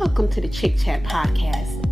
Welcome to the Chick Chat Podcast,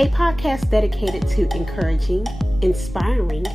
a podcast dedicated to encouraging, inspiring,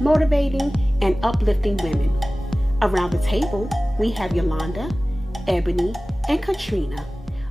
motivating, and uplifting women. Around the table, we have Yolanda, Ebony, and Katrina.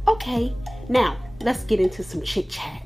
Okay, now let's get into some chit chat.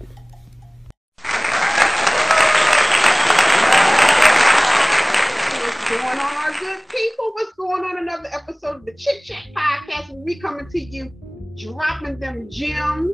What's going on, our good people? What's going on? Another episode of the Chit Chat Podcast. We coming to you, dropping them gems,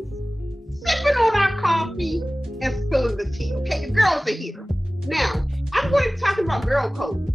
sipping on our coffee, and spilling the tea. Okay, the girls are here. Now, I'm going to be talking about girl code.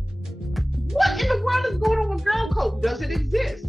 What in the world is going on with girl code? Does it exist?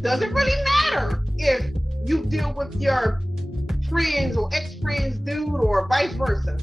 Does it really matter if you deal with your friends or ex-friends dude or vice versa?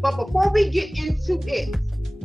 But before we get into it,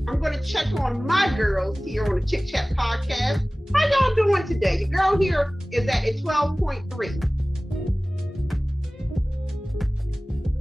I'm going to check on my girls here on the Chick Chat podcast. How y'all doing today? The girl here is at a 12.3.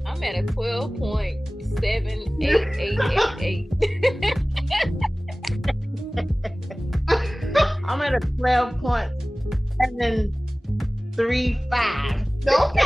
I'm at a 12.78888. I'm at a 12.735. Okay,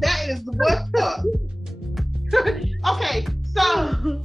that is what's up. okay, so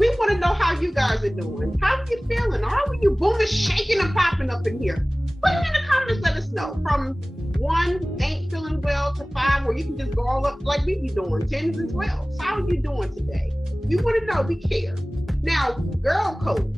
we want to know how you guys are doing. How are you feeling? Are you booming, shaking, and popping up in here? Put it in the comments. Let us know. From one ain't feeling well to five, where you can just go all up like we be doing, tens and twelves. How are you doing today? We want to know. We care. Now, girl code.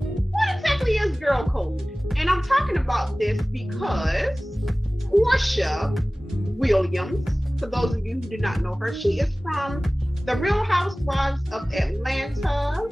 What exactly is girl code? And I'm talking about this because Porsha Williams, for those of you who do not know her, she is from the Real Housewives of Atlanta.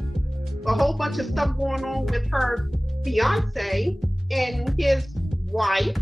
A whole bunch of stuff going on with her fiance and his wife,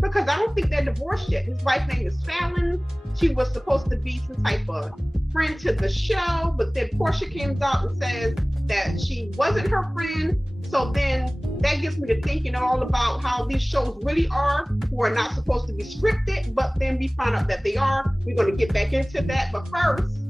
because I don't think they're divorced yet. His wife's name is Fallon. She was supposed to be some type of friend to the show, but then Porsha comes out and says that she wasn't her friend. So then that gets me to thinking all about how these shows really are, who are not supposed to be scripted, but then we find out that they are. We're going to get back into that. But first,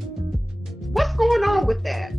what's going on with that?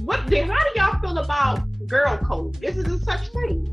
What then how do y'all feel about girl code? This Is it a such thing?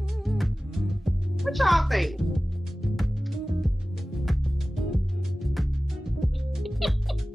What y'all think?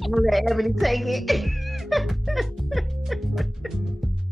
I'm gonna let Ebony take it.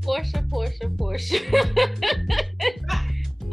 Porsha, Porsha, Porsha.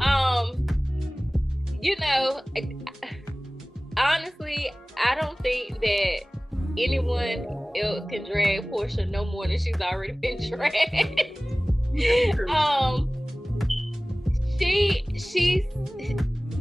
um, you know, honestly, I don't think that anyone else can drag Porsha no more than she's already been dragged. um, she she's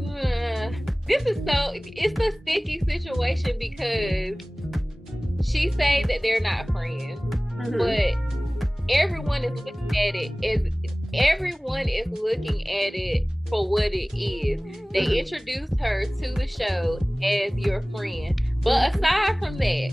uh, this is so it's a sticky situation because she say that they're not friends, Mhm. but everyone is looking at it as everyone is looking at it for what it is. They Mhm. introduced her to the show as your friend. But aside from that,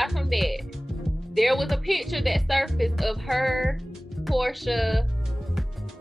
aside from that, there was a picture that surfaced of her, Porsha,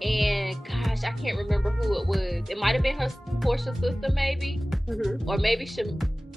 and gosh, I can't remember who it was. It might have been her Porsha's sister, maybe, Mhm. or maybe she,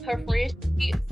her friend,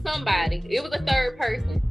somebody. It was a third person.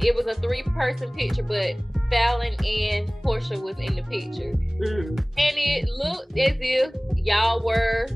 It was a three-person picture, but Fallon and Porsha was in the picture, Mhm. and it looked as if y'all were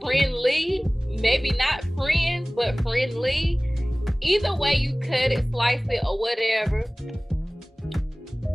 friendly. Maybe not friends, but friendly. Either way you cut it, slice it, or whatever,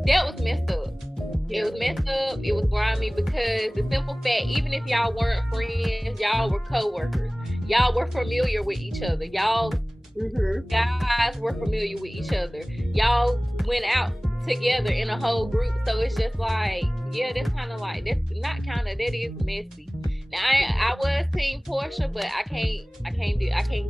that was messed up. It was messed up. It was grimy because the simple fact, even if y'all weren't friends, y'all were co-workers. Y'all were familiar with each other. Y'all Mhm. guys were familiar with each other. Y'all went out together in a whole group. So it's just like, yeah, that's kind of like that's not kind of that is messy. Now I, I was team Porsha, but I can't I can't do I can't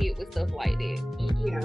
get with stuff like that. Yeah.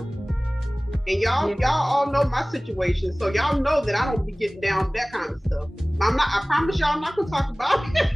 And y'all, Yeah. y'all all know my situation, so y'all know that I don't be getting down with that kind of stuff. I'm not. I promise y'all, I'm not gonna talk about it.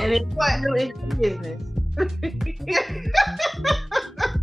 and it's but still it's business.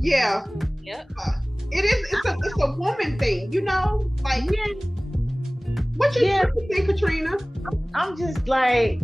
yeah, Yep. it is. It's a it's a woman thing, you know. Like, Yeah, what you, Yeah. what you think, Katrina? I'm just like,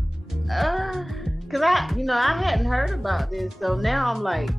uh, cause I, you know, I hadn't heard about this, so now I'm like,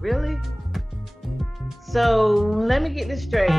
really? So let me get this straight.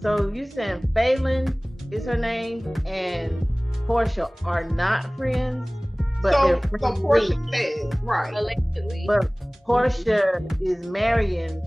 So you saying Phelan is her name, and Porsha are not friends, but so, they're so friends. Porsha says, right. Allegedly. But Porsha is marrying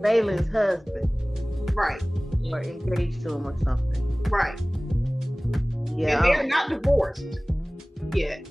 Balin's husband Right. or engaged to him or something. Right. Yeah. And they're not divorced yet.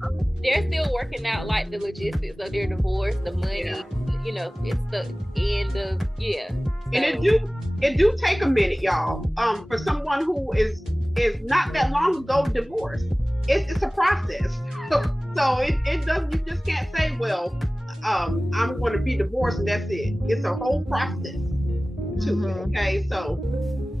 they're still working out like the logistics of their divorce, the money, Yeah. you know, it's the end of yeah. And it do it do take a minute, y'all. Um, for someone who is is not that long ago divorced. It's it's a process. so it, it does you just can't say, well, um, I'm gonna be divorced and that's it. It's a whole process to it. Mhm. Okay. So I still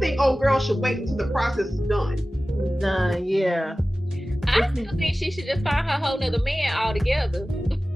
think old girl should wait until the process is done. Done, yeah. I still think she should just find her whole nother man altogether.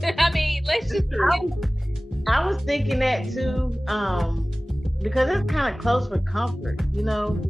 I mean, let's just I was, I was thinking that too, um, because it's kind of close for comfort, you know.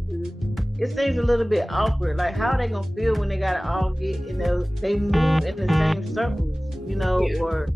It seems a little bit awkward. Like, how are they gonna feel when they gotta all get in the they move in the same circles, you know, Yeah. or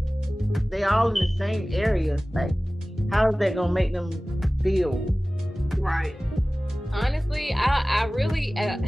they all in the same area? Like, how is that gonna make them feel? Right. Honestly, I I really uh,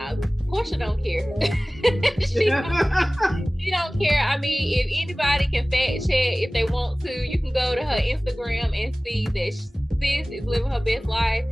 I, Porsha don't care. she don't, she don't care. I mean, if anybody can fact check if they want to, you can go to her Instagram and see that sis is living her best life.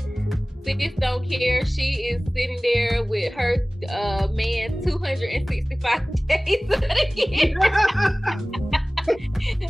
Sis don't care. She is sitting there with her uh, man 265 days of the year.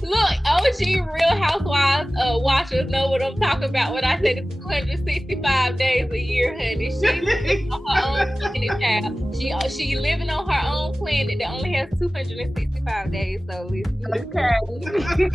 Look, OG Real Housewives uh, watchers know what I'm talking about when I say the 265 days a year, honey. She's on her own planet, child. She uh, she living on her own planet that only has 265 days. So listen, Okay.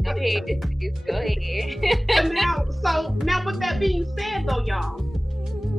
go ahead, go ahead. And now, so now with that being said though, y'all,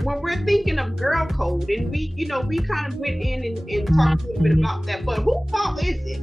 when we're thinking of girl code and we, you know, we kind of went in and, and talked a little bit about that, but whose fault is it?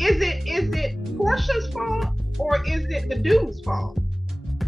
Is it is it Porsha's fault or is it the dude's fault?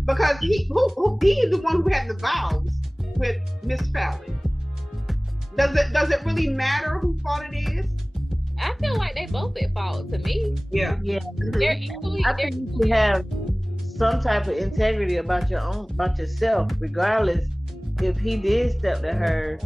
Because he who, who he's the one who had the vows with Miss Fallon. Does it does it really matter who fault it is? I feel like they both at fault to me. Yeah. Yeah. Mm-hmm. They're equally. I They're think you should have some type of integrity about your own about yourself, regardless if he did step to her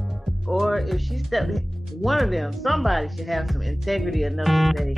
or if she stepped to one of them. Somebody should have some integrity enough to say,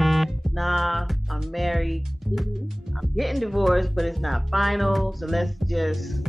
"Nah, I'm married. I'm getting divorced, but it's not final. So let's just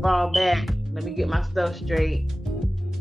fall back. Let me get my stuff straight."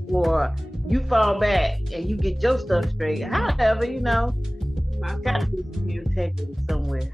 Or you fall back and you get your stuff straight. However, you know, My got to be some integrity somewhere.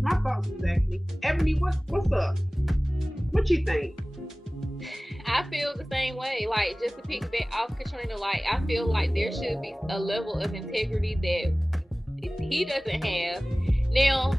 my thoughts exactly. Ebony, what what's up? What you think? I feel the same way. Like just to piggyback off Katrina, like I feel like there should be a level of integrity that he doesn't have. Now,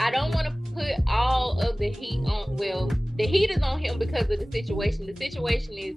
I don't want to put all of the heat on. Well, the heat is on him because of the situation. The situation is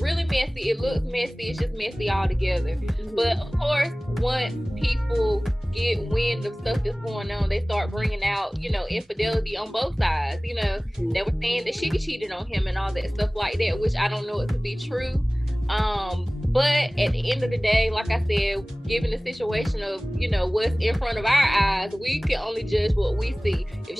really messy. It looks messy. It's just messy altogether. But of course, once people get wind of stuff that's going on, they start bringing out, you know, infidelity on both sides. You know, they were saying that she cheated on him and all that stuff like that, which I don't know it to be true. Um, but at the end of the day, like I said, given the situation of you know what's in front of our eyes, we can only judge what we see. If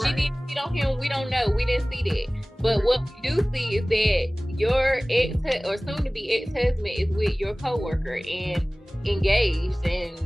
Right. she didn't cheat on him, we don't know. We didn't see that. But mm-hmm. what we do see is that your ex or soon to be ex husband is with your coworker and engaged and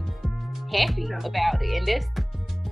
happy Yeah. about it, and that's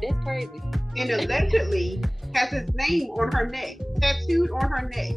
that's crazy. and allegedly has his name on her neck, tattooed on her neck.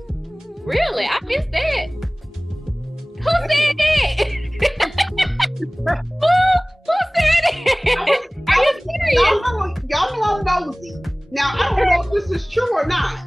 Really, I missed that. Who said that? who, who said it? Are you serious? Y'all know, y'all know I'm nosy. Now I don't know if this is true or not,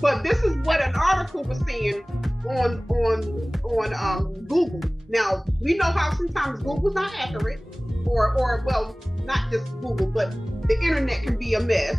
but this is what an article was saying on on on um, Google. Now we know how sometimes Google's not accurate, or or well, not just Google, but the internet can be a mess.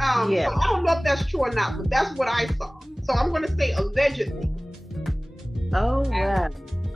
Um, Yeah. So I don't know if that's true or not, but that's what I saw. So I'm going to say allegedly. Oh wow.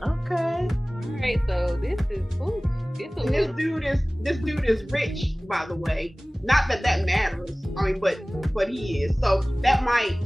Okay. All right, so this is ooh, this And this little dude is this dude is rich, by the way. Not that that matters. I mean, but but he is. So that might.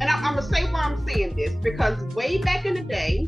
And I, I'm gonna say why I'm saying this because way back in the day,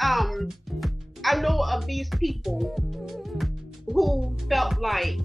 um, I know of these people who felt like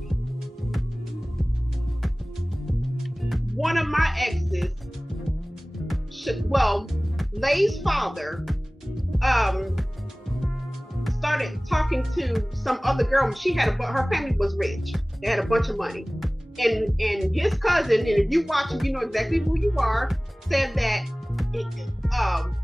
one of my exes should well, Lay's father, um, started talking to some other girl. She had a her family was rich. They had a bunch of money, and and his cousin. And if you watch him, you know exactly who you are. Said that um,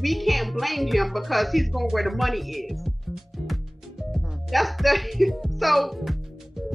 we can't blame him because he's going where the money is. That's the so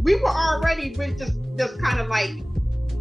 we were already just just kind of like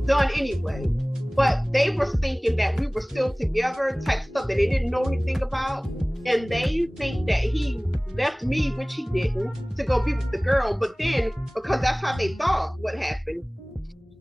done anyway. But they were thinking that we were still together, type stuff that they didn't know anything about. And they think that he left me, which he didn't, to go be with the girl. But then, because that's how they thought what happened,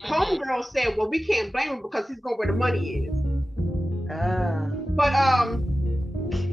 homegirl said, Well, we can't blame him because he's going where the money is. Ah. But um,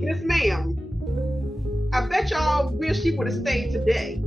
Miss Ma'am, I bet y'all wish he would have stayed today.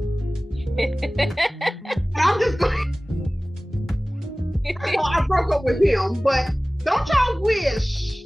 I'm just going. I broke up with him, but don't y'all wish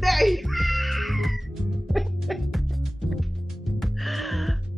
that?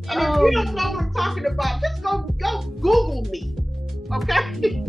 And if you don't know what I'm talking about, just go go Google me, okay?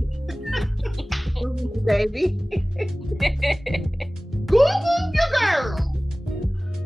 Google baby. Google your girl.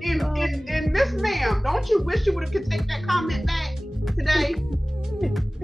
And, and, and Miss Ma'am, don't you wish you would have could take that comment back today?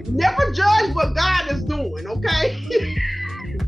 Never judge what God is doing, okay?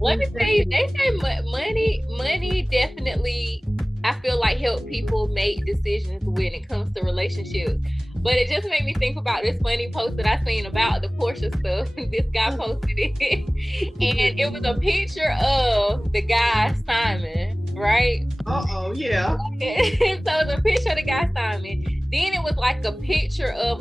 Let me tell you, they say money, money definitely. I feel like help people make decisions when it comes to relationships. But it just made me think about this funny post that I seen about the Porsha stuff. this guy posted it, and it was a picture of the guy Simon, right? Uh oh, yeah. so it's a picture of the guy Simon. Then it was like a picture of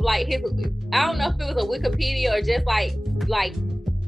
like his. I don't know if it was a Wikipedia or just like like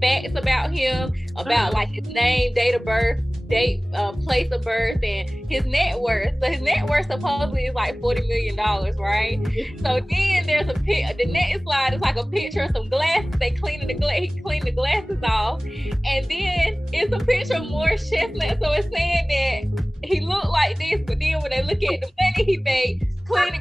facts about him, about like his name, date of birth, date, uh, place of birth, and his net worth. So his net worth supposedly is like forty million dollars, right? So then there's a pic. The net slide is like a picture of some glasses. They cleaning the gla- he cleaned the glasses off, and then it's a picture of Morris Chestnut. So it's saying that he looked like this, but then when they look at the money he made, clean the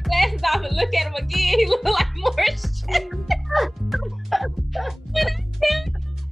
glasses off and look at him again, he looked like Morris Chestnut.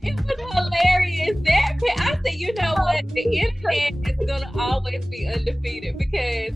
it was hilarious. That I said, you know oh, what? The internet is gonna always be undefeated because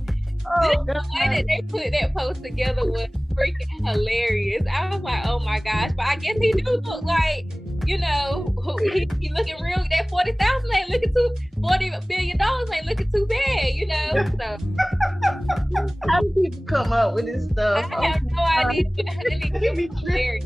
oh, the way that they put that post together was freaking hilarious. I was like, oh my gosh! But I guess he do look like you know, he, he looking real. That forty thousand ain't looking too forty billion dollars ain't looking too bad, you know. So how do people come up with this stuff? I have no idea. it was hilarious.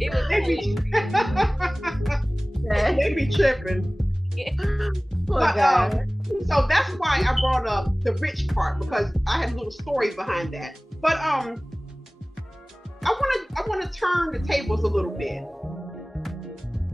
It was they be, they be tripping. Yeah. But, um, so that's why I brought up the rich part because I had a little story behind that. But um, I want to I want to turn the tables a little bit.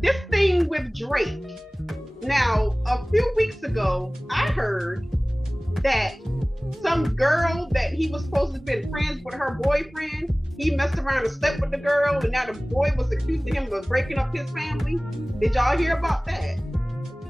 This thing with Drake. Now, a few weeks ago, I heard that some girl that he was supposed to have been friends with her boyfriend he messed around and slept with the girl, and now the boy was accusing him of breaking up his family. Did y'all hear about that?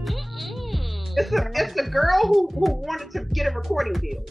Mm-mm. It's a it's a girl who who wanted to get a recording deal,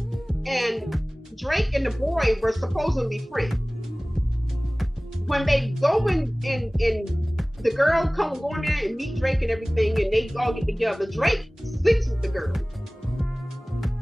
and Drake and the boy were supposedly friends. When they go in and and the girl come going there and meet Drake and everything, and they all get together. Drake sleeps with the girl.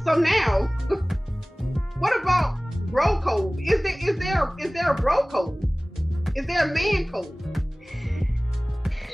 So now, what about bro code? Is there is there is there a bro code? Is there a man code?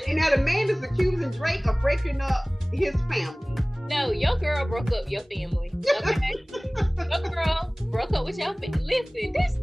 And now the man is accusing Drake of breaking up his family. No, your girl broke up your family. Okay, your girl broke up with your family. Listen, this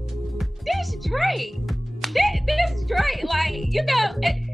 this Drake, this, this Drake, like you know. It,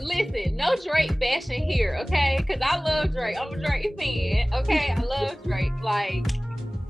listen, no Drake bashing here, okay? Because I love Drake. I'm a Drake fan, okay? I love Drake. Like,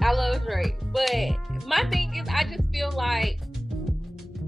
I love Drake, but my thing is, I just feel like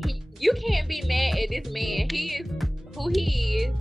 he, you can't be mad at this man. He is who he is.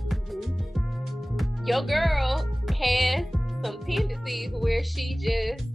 Your girl has some tendencies where she just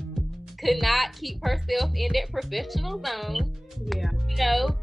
could not keep herself in that professional zone. Yeah. You know,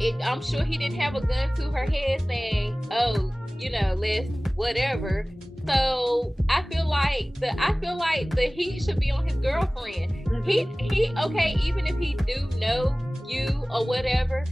it, I'm sure he didn't have a gun to her head saying, "Oh, you know, let's whatever." So I feel like the I feel like the heat should be on his girlfriend. Mm-hmm. He he okay, even if he do know you or whatever,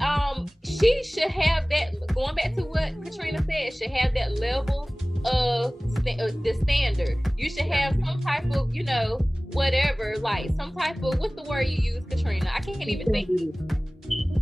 um, she should have that. Going back to what Katrina said, should have that level of uh, the standard. You should have some type of, you know, whatever, like some type of what's the word you use, Katrina? I can't can't even think.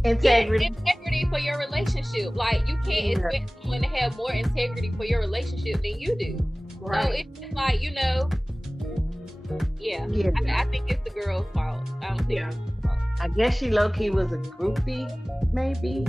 Integrity. Yeah, integrity for your relationship. Like you can't Yeah. expect someone to have more integrity for your relationship than you do. So it's just like you know, yeah. Yeah. I, I think it's the girl's fault. I don't think. Yeah. it's his fault. I guess she low key was a groupie, maybe.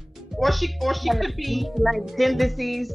Or she or she could be like tendencies.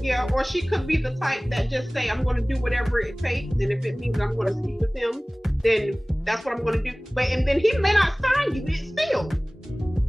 yeah, or she could be the type that just say I'm gonna do whatever it takes, and if it means I'm gonna sleep with him, then that's what I'm gonna do. But and then he may not sign you, it's still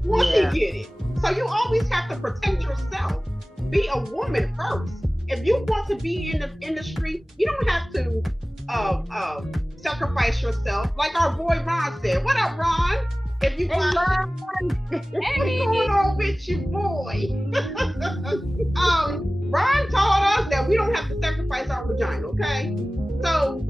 once Yeah. he get it. So you always have to protect yourself. Be a woman first. If you want to be in the industry, you don't have to uh, uh, sacrifice yourself. Like our boy Ron said. What up, Ron? If you Hey. What's going on with you, boy? um, Ron told us that we don't have to sacrifice our vagina, okay? So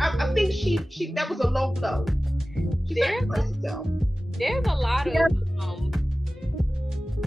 I, I think she she that was a low blow. She There- sacrificed herself. There's a lot of um.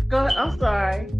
Go, I'm sorry.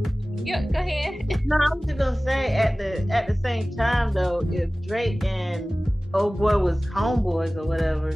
Yeah, go ahead. No, I was just gonna say at the at the same time though, if Drake and old boy was homeboys or whatever,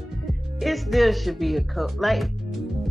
it still should be a code. Like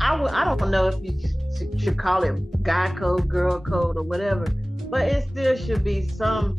I I don't know if you should, call it guy code, girl code, or whatever, but it still should be some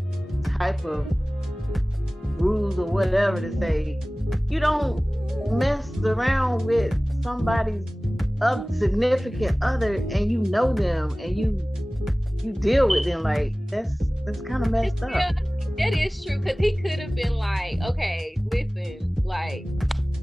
type of rules or whatever to say you don't mess around with somebody's of significant other and you know them and you you deal with them like that's that's kind of messed up. That is true. Cause he could have been like, okay, listen, like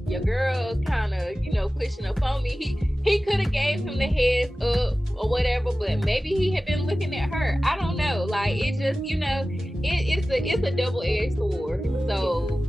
your girl kind of, you know, pushing up on me. He he could have gave him the heads up or whatever, but maybe he had been looking at her. I don't know. Like it just, you know, it, it's a it's a double edged sword. So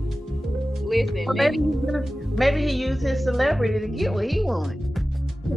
listen, Or maybe maybe he used, maybe he used his celebrity to get what he wanted.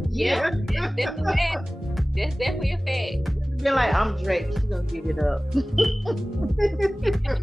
yeah, that's, that's a fact. That's definitely a fact. Be like, I'm Drake. She gonna give it up.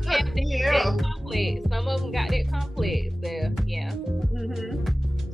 Yeah, Yeah. complex. Some of them got that complex there. Yeah.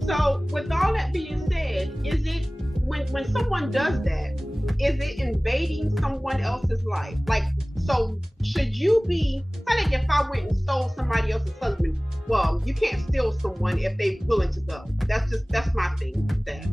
So with all that being said, is it when when someone does that, is it invading someone else's life? Like, so should you be? Say like if I went and stole somebody else's husband, well, you can't steal someone if they're willing to go. That's just that's my thing. That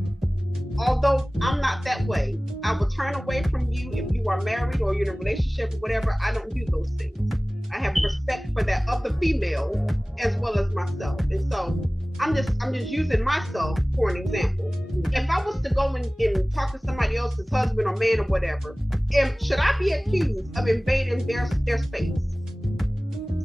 although I'm not that way, I will turn away from you if you are married or you're in a relationship or whatever. I don't do those things. I have respect for that of the female as well as myself, and so I'm just I'm just using myself for an example. If I was to go and, and talk to somebody else's husband or man or whatever, am, should I be accused of invading their their space?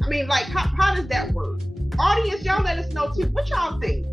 I mean, like how, how does that work? Audience, y'all let us know too. What y'all think?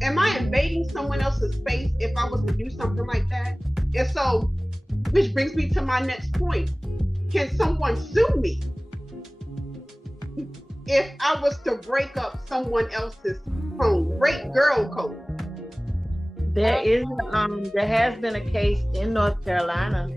Am I invading someone else's space if I was to do something like that? And so, which brings me to my next point. Can someone sue me if I was to break up someone else's home? Break girl code. There is um there has been a case in North Carolina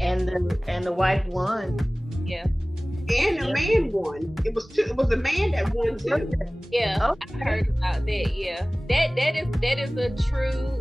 And, and the and the wife won. Yeah. and the Yeah. man won. It was two, it was a man that won too. Yeah. Okay. I heard about that. Yeah, that that is that is a true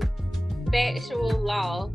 factual law.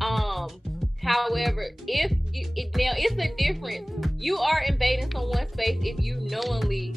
Um, however, if you it, now it's a difference. You are invading someone's space if you knowingly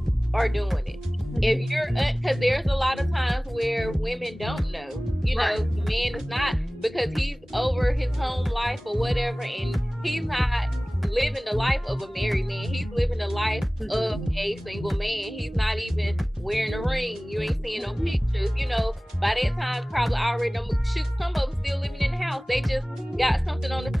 are doing it. If mhm. you're, uh, because there's a lot of times where women don't know. You know, Right. the man is not because he's over his home life or whatever, and he's not living the life of a married man. He's living the life of a single man. He's not even wearing a ring. You ain't seeing no pictures. You know, by that time, probably already shoot. Some of them still living in the house. They just got something on the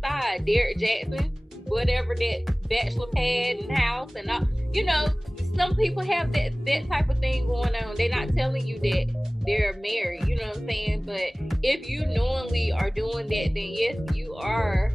side. Derek Jackson, whatever that bachelor pad and house and all. You know, some people have that that type of thing going on. They're not telling you that they're married. You know what I'm saying? But if you knowingly are doing that, then yes, you are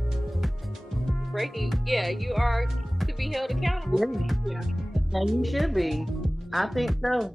breaking. Yeah, you are to be held accountable. Yeah. And you should be. I think so.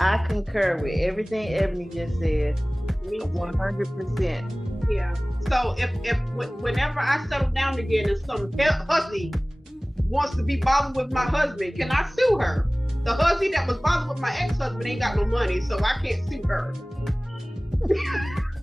I concur with everything Ebony just said. Me. One hundred percent. Yeah. So if if whenever I settle down again and some hussy wants to be bothered with my husband, can I sue her? The hussy that was bothered with my ex-husband ain't got no money, so I can't sue her.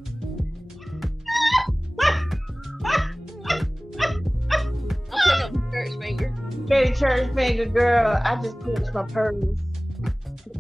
church finger. Betty Church finger girl, I just pinched my purse.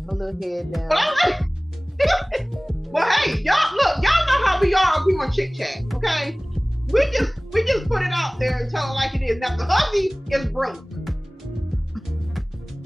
My little head down. But I'm like, well, doing chit chat, okay? We just we just put it out there and tell it like it is. Now the hubby is broke.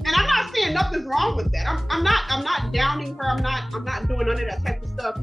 And I'm not saying nothing's wrong with that. I'm, I'm not I'm not downing her. I'm not I'm not doing none of that type of stuff.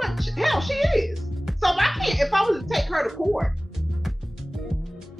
But hell, she is. So if I can't, if I was to take her to court,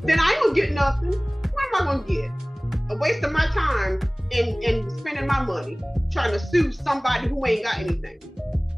then I ain't gonna get nothing. What am I gonna get? A waste of my time and and spending my money trying to sue somebody who ain't got anything.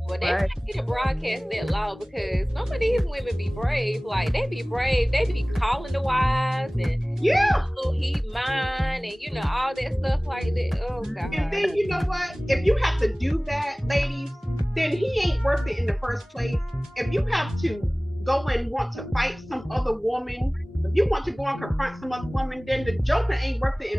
Well, they right. need to broadcast that law because some of these women be brave. Like they be brave. They be calling the wives and yeah, little heat mine and you know all that stuff like that. Oh god. And then you know what? If you have to do that, ladies, then he ain't worth it in the first place. If you have to go and want to fight some other woman, if you want to go and confront some other woman, then the joker ain't worth it in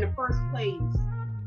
the first place.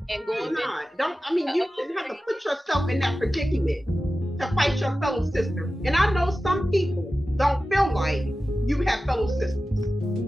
And going not. Don't I mean you shouldn't have to put yourself in that predicament to fight your fellow sister. And I know some people don't feel like you have fellow sisters.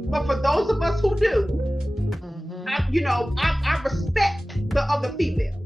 But for those of us who do, mm-hmm. I, you know, I, I respect the other female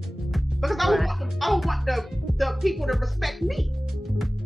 because I don't want the, I don't want the the people to respect me.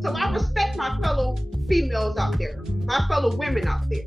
So I respect my fellow females out there, my fellow women out there.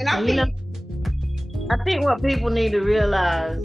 And I you think know, I think what people need to realize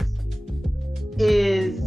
is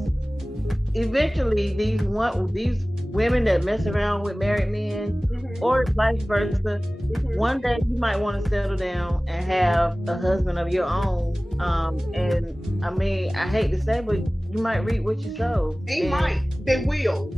eventually these one these women that mess around with married men mm-hmm. or vice versa, mm-hmm. one day you might want to settle down and have a husband of your own. Um, and I mean, I hate to say, but you might reap what you sow. They might. They will.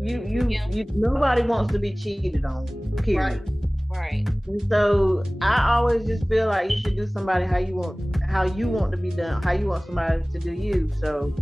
You you yeah. you nobody wants to be cheated on. Period. Right. Right. And so I always just feel like you should do somebody how you want how you want to be done, how you want somebody to do you. So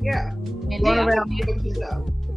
yeah. And going around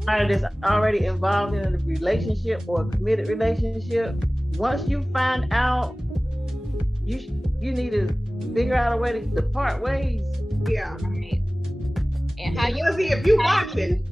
somebody that's already involved in a relationship or a committed relationship, once you find out you you need to figure out a way to, to part ways. Yeah. Right. And how you see if you watching.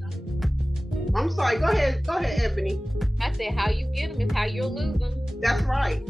I'm sorry. Go ahead. Go ahead, Ebony. I said how you get them is how you'll lose them. That's right.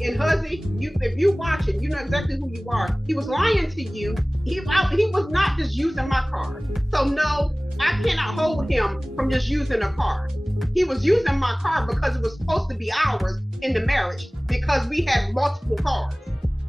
And Huzzy, you if you watching, you know exactly who you are. He was lying to you. He I, he was not just using my car. So no, I cannot hold him from just using a car. He was using my car because it was supposed to be ours in the marriage because we had multiple cars.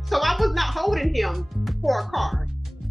So I was not holding him for a car.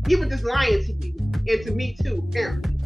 He was just lying to you and to me too, apparently.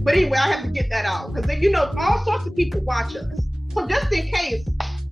But anyway, I have to get that out because you know all sorts of people watch us. So just in case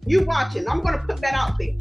you watching, I'm going to put that out there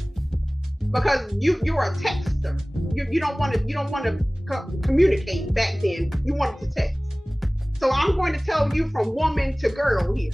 because you you're a texter. You, you don't want to you don't want to co- communicate back then. You wanted to text. So I'm going to tell you from woman to girl here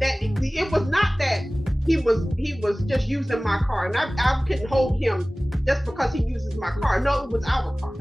that it, it was not that he was he was just using my car and I, I couldn't hold him just because he uses my car. No, it was our car.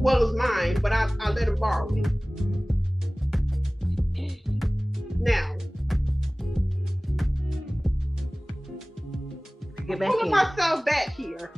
Well, it was mine, but I, I let him borrow it. Now, Get back pulling in. myself back here.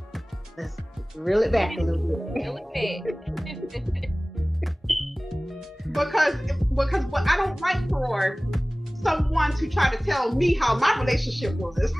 Let's reel it back a little bit. Reel it back. because because what I don't like for someone to try to tell me how my relationship was.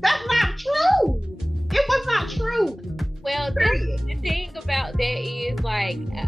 That's not true. It was not true. Well, the, the thing about that is like, uh,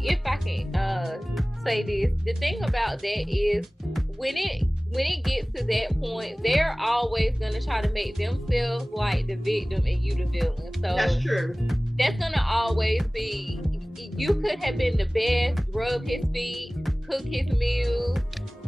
if I can uh, say this, the thing about that is when it when it gets to that point, they're always gonna try to make themselves like the victim and you the villain. So that's true. That's gonna always be. You could have been the best, rub his feet, cook his meals,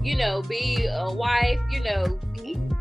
you know, be a wife, you know,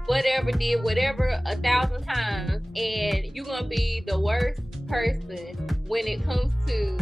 whatever did whatever a thousand times, and you're gonna be the worst person when it comes to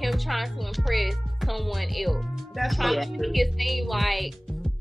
him trying to impress someone else. That's trying to make it seem like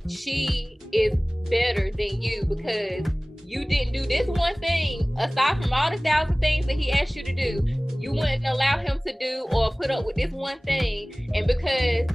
she is better than you because you didn't do this one thing aside from all the thousand things that he asked you to do. You wouldn't allow him to do or put up with this one thing. And because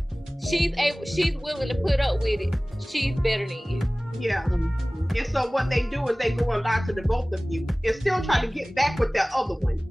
she's able she's willing to put up with it she's better than you. Yeah. And so what they do is they go and lie to the both of you and still try to get back with that other one.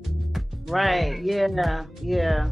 Right. Yeah. Yeah.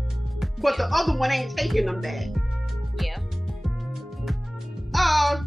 But the other one ain't taking them back. yeah uh,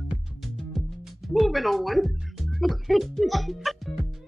moving on.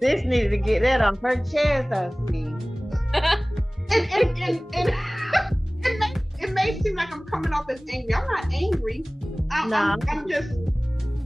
this needed to get that on her chest, I see. and, and, and, and it, may, it may seem like I'm coming off as angry. I'm not angry. I, nah. I'm, I'm just,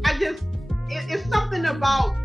I just, it, it's something about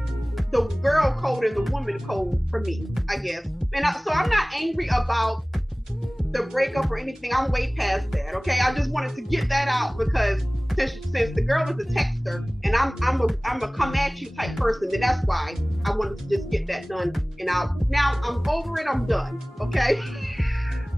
the girl code and the woman code for me, I guess. And I, so I'm not angry about the breakup or anything. I'm way past that. Okay, I just wanted to get that out because since, since the girl was a texter and I'm I'm a I'm a come at you type person, then that's why I wanted to just get that done. And I now I'm over it. I'm done. Okay.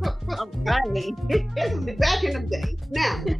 I'm this is back in the day. Now.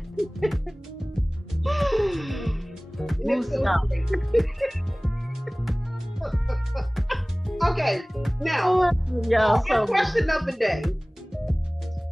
And it feels Stop. great. okay, now Y'all so question of the day.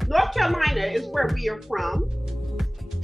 North Carolina is where we are from.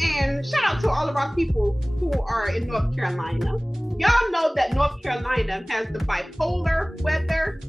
And shout out to all of our people who are in North Carolina. Y'all know that North Carolina has the bipolar weather.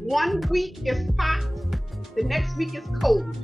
One week is hot, the next week is cold.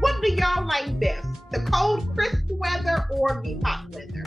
What do y'all like best? The cold, crisp weather or the hot weather?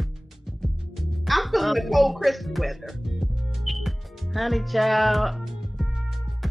I'm feeling the Um, cold, crisp weather. honey child.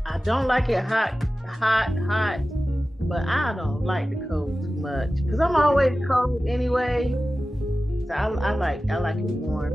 I don't like it hot, hot, hot, but I don't like the cold too much because I'm always cold anyway. So I, I like I like it warm.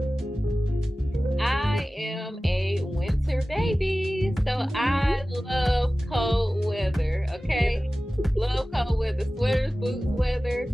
I am a winter baby, so I love cold weather. Okay, love cold weather, sweaters, boots, weather.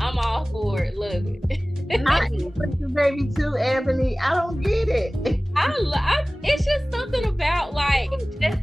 I'm all for it. Love it. I put your baby too, Ebony. I don't get it. I, I it's just something about like just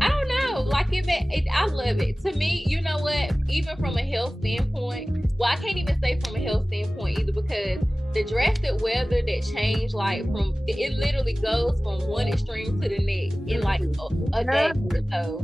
I don't know. Like it, it I love it. To me you know what? Even from a health standpoint well I can't even say from a health standpoint either because the drastic weather that changed like from it, it literally goes from one extreme to the next in like a, a day or so.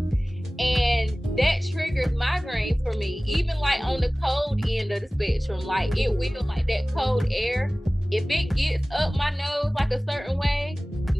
And that triggers migraines for me even like on the cold end of the spectrum. Like it will like that cold air if it gets up my nose like a certain way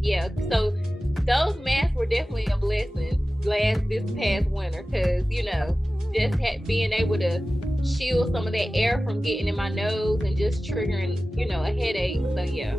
yeah. So those masks were definitely a blessing last this past winter because you know just had, being able to shield some of that air from getting in my nose and just triggering you know a headache so yeah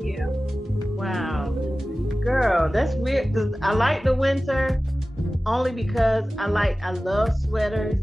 Yeah. Wow, girl, that's weird. Cause I like the winter only because I like I love sweaters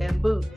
and boots.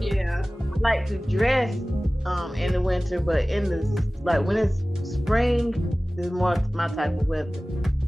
Yeah. I like to dress um in the winter, but in the like when it's spring is more my type of weather.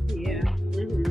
Yeah. hmm Yeah.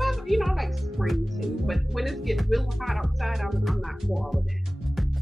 I, you know, I like spring too, but when it's getting real hot outside, I'm, I'm not for all of that.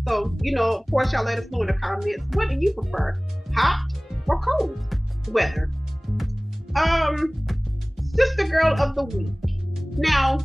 So, you know, of course, y'all let us know in the comments what do you prefer, hot or cold weather? Um, sister girl of the week. Now,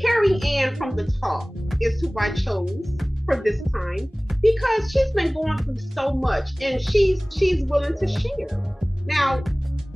Carrie Ann from the talk is who I chose for this time because she's been going through so much and she's she's willing to share. Now,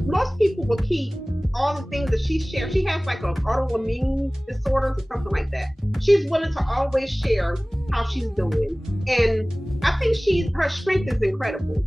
most people will keep all the things that she shares. She has like an autoimmune disorder or something like that. She's willing to always share how she's doing. And I think she's her strength is incredible.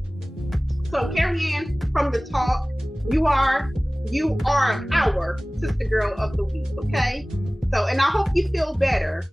So Carrie Ann from the talk, you are you are our sister girl of the week, okay? So and I hope you feel better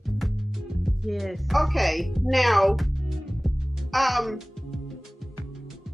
Yes. Okay, now, um,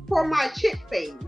for my chick fave,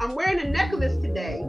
I'm wearing a necklace today.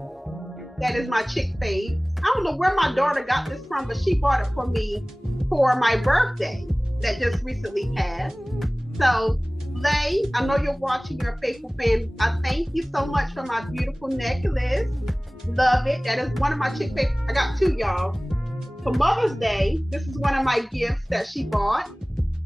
That is my chick fave. I don't know where my daughter got this from, but she bought it for me for my birthday that just recently passed. So, Lay, I know you're watching, you're a faithful fan. I thank you so much for my beautiful necklace. Love it. That is one of my chick fave. I got two, y'all. For Mother's Day, this is one of my gifts that she bought.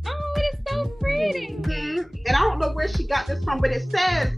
oh it is so pretty Mhm. And I don't know where she got this from, but it says,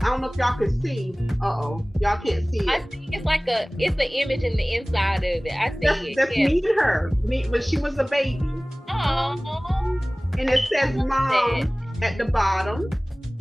I don't know if y'all can see. Uh oh, y'all can't see it. I see it's like a it's the image in the inside of it I see That's, it that's yeah. me and her, me when she was a baby. Aww. And it says mom at the bottom.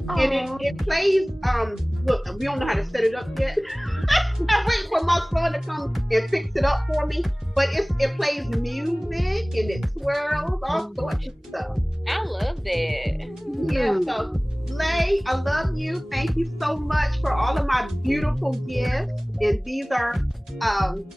And it, it plays, um, look, we don't know how to set it up yet. I'm waiting for my son to come and fix it up for me. But it's, it plays music and it twirls, all sorts of stuff. I love that Yeah, so Lay, I love you. Thank you so much for all of my beautiful gifts. And these are um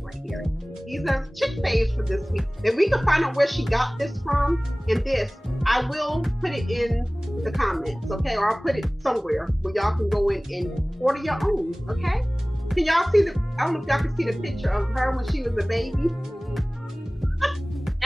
right here. These are chick faves for this week. If we can find out where she got this from and this, I will put it in the comments, okay? Or I'll put it somewhere where y'all can go in and order your own, okay? Can y'all see the I don't know if y'all can see the picture of her when she was a baby.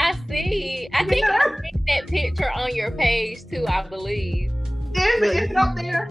I see I think I see that picture on your page too I believe Is, it- is it up there?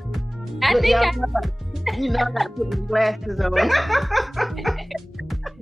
I Look, think y'all I, know I- you know I gotta put my glasses on.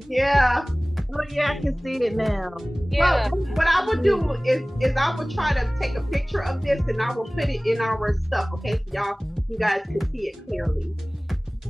yeah. oh yeah, I can see it now. yeah. Well, what I would do is is I would try to take a picture of this and I will put it in our stuff, okay? So y'all you guys can see it clearly.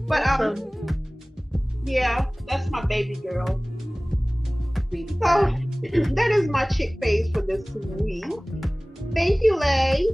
But um So, yeah, that's my baby girl. sweetie So pie. that is my chick fave for this week. Thank you, Lay.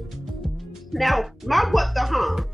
Now, my what the huh?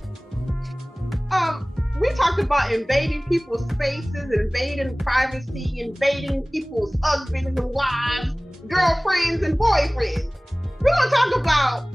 Um, we talked about invading people's spaces, invading privacy, invading people's husbands and wives, girlfriends and boyfriends. We're gonna talk about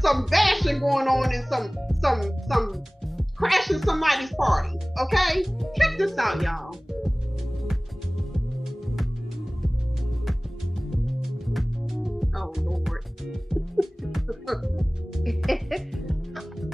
some bashing going on and some some some crashing somebody's party. Okay, check this out, y'all.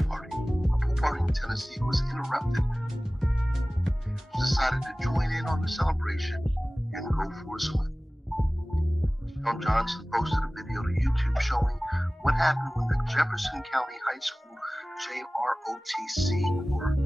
Party, a pool party in Tennessee was interrupted. People decided to join in on the celebration and go for a swim. Tom Johnson posted a video to YouTube showing what happened when the Jefferson County High School JROTC Corps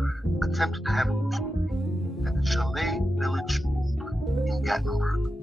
attempted to have a pool party at the Chalet Village Pool in Gatlinburg.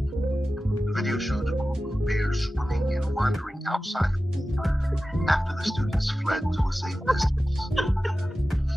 The video showed a group of bears swimming and wandering outside the pool after the students fled to a safe distance.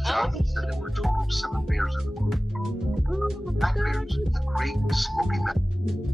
Johnson said there were a total of seven bears in the group. Black bears in the Great Smoky Mountains.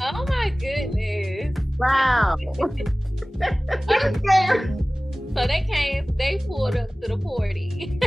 Oh my goodness. wow. There. So they came, they pulled up to the party.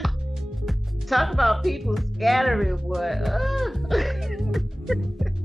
Wow. Talk about people scattering what? Uh.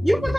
You was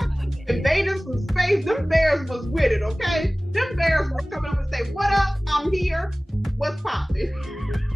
invaders some space. Them bears was with it, okay? Them bears was coming up and say, "What up? I'm here. What's poppin'?"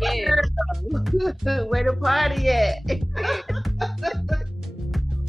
yeah. Where the party at?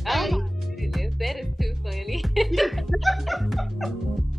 Oh my goodness. That is too funny.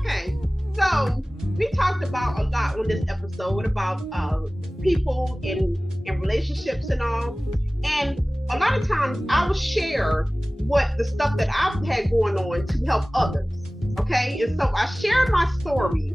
Okay, so we talked about a lot on this episode about uh, people in in relationships and all, and a lot of times I will share what the stuff that I've had going on to help others. Okay, and so I share my story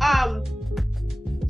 um,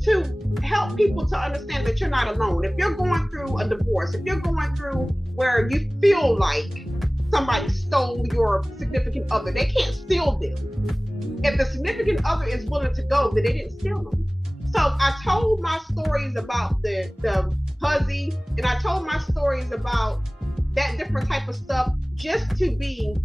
to help people to understand that you're not alone. If you're going through a divorce, if you're going through where you feel like somebody stole your significant other, they can't steal them if the significant other is willing to go, then they didn't steal them. So I told my stories about the the huzzy, and I told my stories about that different type of stuff just to be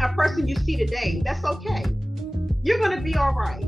a person you see today. That's okay. You're gonna be all right.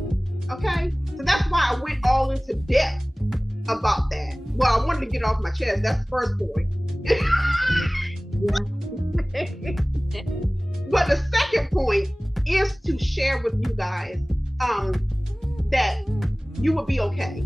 Okay. So that's why I went all into depth about that. Well, I wanted to get off my chest. That's the first point. But the second point is to share with you guys um, that you will be okay.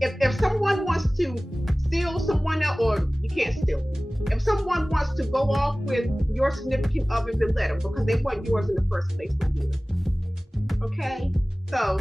If, if someone wants to steal someone else, or you can't steal, if someone wants to go off with your significant other, then let them because they weren't yours in the first place, my dear. Okay? So,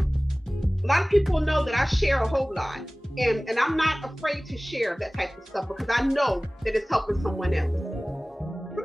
a lot of people know that I share a whole lot. And, and I'm not afraid to share that type of stuff because I know that it's helping someone else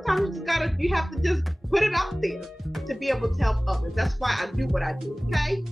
sometimes you just gotta you have to just put it out there to be able to help others. That's why I do what I do. Okay.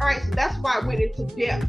All right. So that's why I went into depth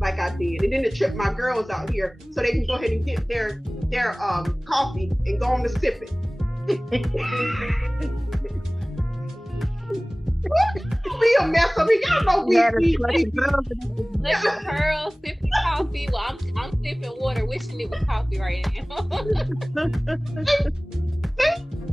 like I did, and then to trip my girls out here so they can go ahead and get their their um coffee and go on to sip it. Be a mess of it. Y'all know we, Yeah, we, the we, bloody girls in the- Pearl sipping coffee. Well, I'm I'm sipping water, wishing it was coffee right now.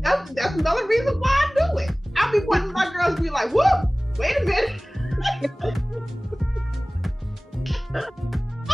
that's, that's another reason why I do it. I'll be wanting my girls to be like, whoop, wait a minute.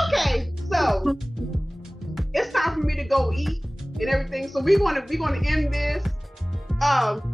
Okay, so it's time for me to go eat and everything. So we're gonna we're gonna end this. Um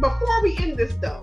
before we end this though,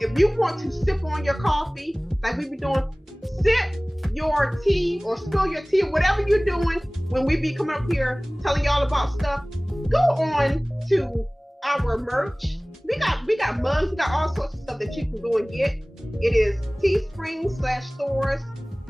if you want to sip on your coffee, like we be doing, sip your tea or spill your tea, whatever you're doing when we be coming up here telling y'all about stuff, go on to our merch. We got we got mugs, we got all sorts of stuff that you can go and get. It is Teespring slash stores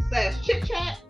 slash chit chat.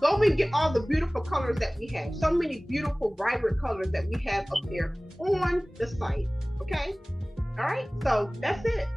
Go and get all the beautiful colors that we have. So many beautiful, vibrant colors that we have up there on the site. Okay. All right. So that's it.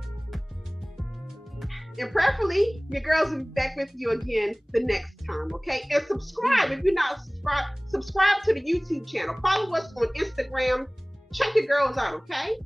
And prayerfully, your girls will be back with you again the next time. Okay. And subscribe if you're not subscribed. Subscribe to the YouTube channel. Follow us on Instagram. Check your girls out. Okay.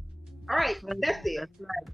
All right. Mm-hmm. That's it. That's right.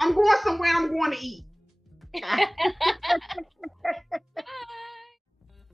I'm going somewhere. I'm going to eat.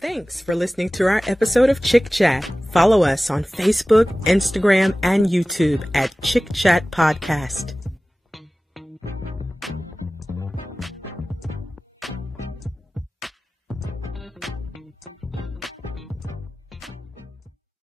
Thanks for listening to our episode of Chick Chat. Follow us on Facebook, Instagram, and YouTube at Chick Chat Podcast.